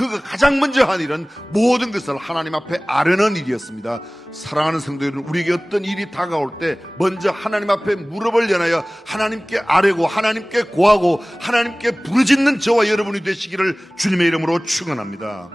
그가 가장 먼저 한 일은 모든 것을 하나님 앞에 아뢰는 일이었습니다. 사랑하는 성도 여러분, 우리에게 어떤 일이 다가올 때 먼저 하나님 앞에 무릎을 연하여 하나님께 아뢰고 하나님께 고하고 하나님께 부르짖는 저와 여러분이 되시기를 주님의 이름으로 축원합니다.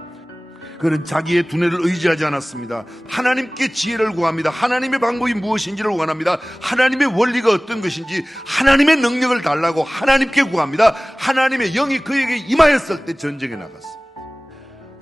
그는 자기의 두뇌를 의지하지 않았습니다. 하나님께 지혜를 구합니다. 하나님의 방법이 무엇인지를 원합니다. 하나님의 원리가 어떤 것인지 하나님의 능력을 달라고 하나님께 구합니다. 하나님의 영이 그에게 임하였을 때 전쟁에 나갔습니다.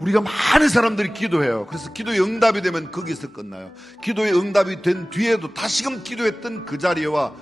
우리가 많은 사람들이 기도해요. 그래서 기도의 응답이 되면 거기서 끝나요. 기도의 응답이 된 뒤에도 다시금 기도했던 그 자리와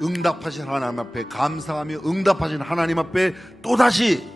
응답하신 하나님 앞에 감사하며 응답하신 하나님 앞에 또다시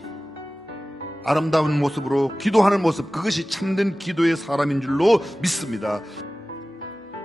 아름다운 모습으로 기도하는 모습 그것이 참된 기도의 사람인 줄로 믿습니다.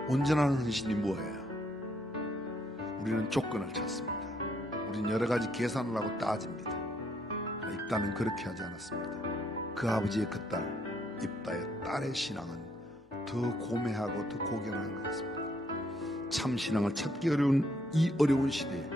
온전한 헌신이 뭐예요? 우리는 조건을 찾습니다. 우리는 여러 가지 계산을 하고 따집니다. 입다는 그렇게 하지 않았습니다. 그 아버지의 그 딸, 입다의 딸의 신앙은 더 고매하고 더 고결한 것 같습니다. 참 신앙을 찾기 어려운 이 어려운 시대에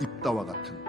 입다와 같은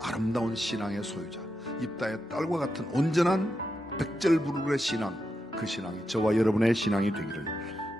아름다운 신앙의 소유자, 입다의 딸과 같은 온전한 백절부르의 신앙, 그 신앙이 저와 여러분의 신앙이 되기를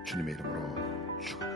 주님의 이름으로 축원합니다.